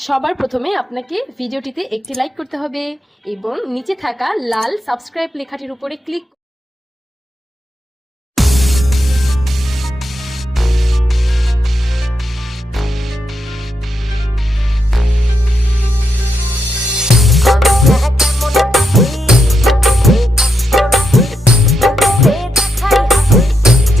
সবার প্রথমে আপনাকে ভিডিওটিতে একটি লাইক করতে হবে এবং নিচে থাকা লাল সাবস্ক্রাইব লেখাটির উপরে ক্লিক